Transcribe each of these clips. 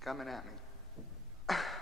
coming at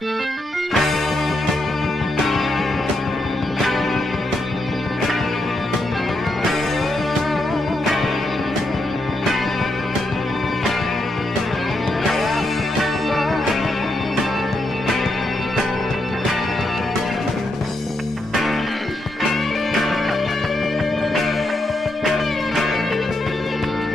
me.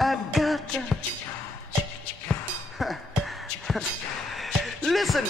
I got you. Listen,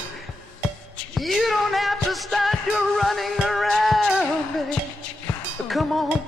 you don't have to start your running around, baby. Come on.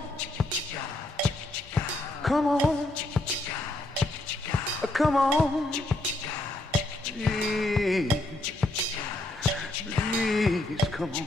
Come on. Come on. Please. Please, come on.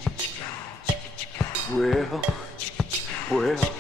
Well, well.